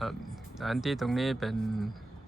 อ่อสถานที่ตรงนี้เป็น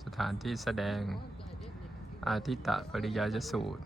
สถานที่แสดงอาทิตตปริยายสูตร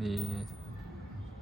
มี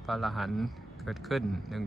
พระอรหันเกิดขึ้น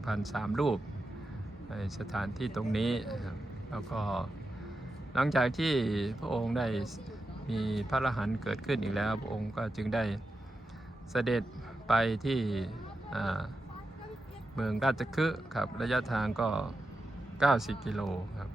1,003 รูป ในสถานที่ตรงนี้แล้วก็หลังจากที่พระองค์ได้มีพระอรหันเกิดขึ้นอีกแล้ว พระองค์ก็จึงได้เสด็จไปที่เมืองราชคฤห์ครับระยะทางก็ 90 กิโลครับ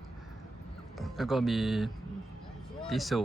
แล้วก็มีพิสุ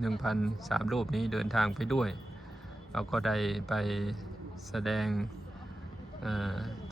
หนึ่งพันสามรูปนี้เดินทางไปด้วย เราก็ได้ไปแสดง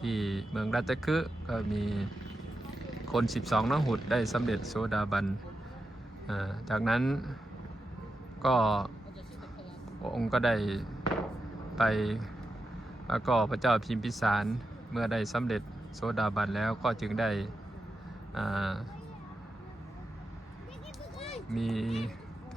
ที่เมืองรัตคฤห์ก็มีคน 12นหุดได้สำเร็จโสดาบัน จากนั้นก็องค์ก็ได้ไปแล้วก็พระเจ้าพิมพิสารเมื่อได้สำเร็จโสดาบันแล้วก็จึงได้อ่า มี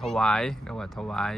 ถวายเรียกว่าถวาย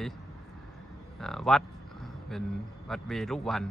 วัดเป็นวัดเวรุวัน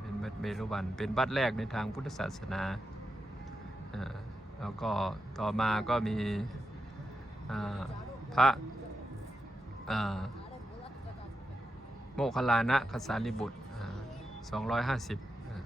เป็นวัดเวรุวัน เป็นวัดแรกในทางพุทธศาสนาแล้วก็ต่อมาก็มีพระโมคคลลานะคสาลิบุตรอ่า250อ่า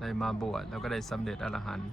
ได้มาบวชแล้วก็ได้สำเร็จอรหันต์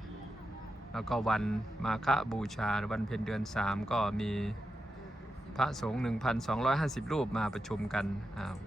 แล้วก็วันมาฆบูชาวันเพ็ญเดือน 3 ก็มีพระสงฆ์ 1,250 รูปมาประชุมกันอ้าว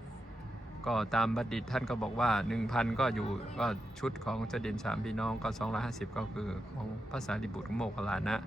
ก็ตามบัณฑิตท่านก็บอกว่า 1,000 ก็อยู่ก็ชุดของเสด็จสามพี่น้องก็ 250 ก็คือของพระสารีบุตรโมคคัลานะ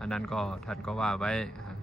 อันนั้นก็ท่านก็ว่าไว้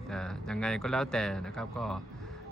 แต่ยังไงก็แล้วแต่นะครับก็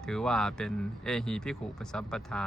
ถือว่าเป็นเอหีพิขุปสัมปทา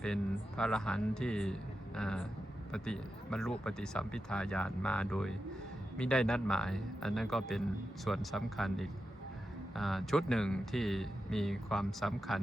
เป็นพระอรหันต์ที่อ่า ปฏิบรรลุปฏิสัมพิทาญาณมาโดยไม่ได้นัดหมาย อันนั้นก็เป็นส่วนสำคัญอีกอชุดหนึ่งที่มีความสำคัญ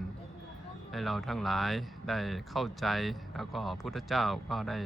ให้เราทั้งหลายได้เข้าใจแล้วก็พุทธเจ้าก็ได้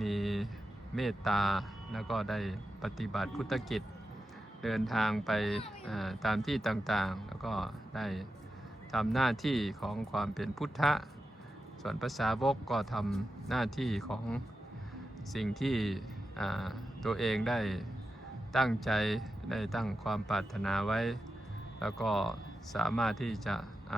มีเมตตาแล้วก็ได้ปฏิบัติพุทธกิจเดินทางไปตามที่ต่างๆ แล้วก็ได้ทำหน้าที่ของความเป็นพุทธะ ส่วนภาษาวกก็ทำหน้าที่ของ สิ่งที่ตัวเองได้ตั้งใจได้ตั้งความปรารถนาไว้ แล้วก็สามารถที่จะ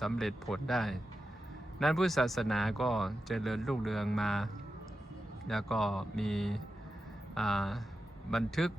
สำเร็จผลได้ นั้นพุทธศาสนาก็เจริญรุ่งเรืองมา แล้วก็มีบันทึก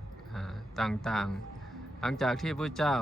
ต่างๆ หลังจากที่พระเจ้า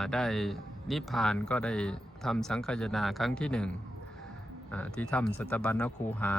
าได้นิพพานก็ได้ทำสังคายนาครั้งที่หนึ่ง ที่ถ้ำสัตบัญญคูหา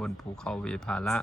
บนภูเขาเวภาละ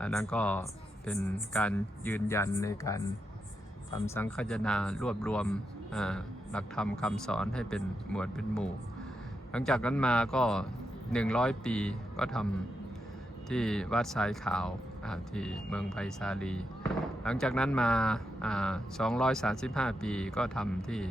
อันนั้นก็เป็นการยืนยันในการทำสังคายนารวบรวมหลักธรรมคำสอนให้เป็นหมวดเป็นหมู่ หลังจากนั้นมาก็ 100 ปีก็ทำที่วัดทรายขาวที่เมืองไผ่ซาลี หลังจากนั้นมาอ่า235 ปีก็ทำที่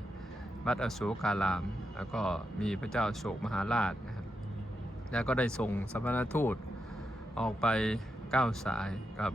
วัดอโศการาม แล้วก็มีพระเจ้าโศกมหาราช แล้วก็ได้ส่งสัมณทูตออกไป 9 สายกับ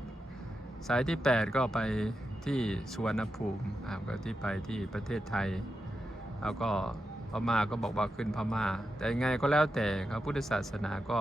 สายที่ 8 ก็ไปที่สุวรรณภูมิอ่าก็ที่ไปที่ประเทศไทย แล้วก็พม่าก็บอกว่าขึ้นพม่า แต่ยังไงก็แล้วแต่ครับพุทธศาสนาก็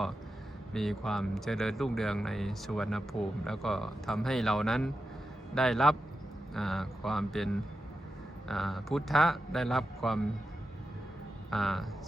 มีความเจริญรุ่งเรืองในสุวรรณภูมิ แล้วก็ทำให้เรานั้นได้รับความเป็นพุทธะได้รับความ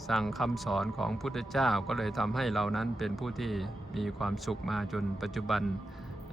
สั่งคำสอนของพุทธเจ้าก็เลยทำให้เรานั้นเป็นผู้ที่มีความสุขมาจนปัจจุบัน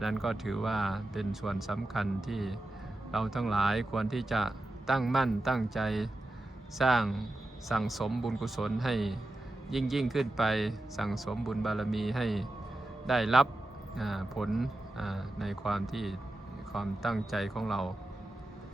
นั้นก็ถือว่าเป็นส่วนสำคัญที่เราทั้งหลายควรที่จะตั้งมั่นตั้งใจสร้างสั่งสมบุญกุศลให้ยิ่งยิ่งขึ้นไปสั่งสมบุญบารมีให้ได้รับผลในความที่ความตั้งใจของเรา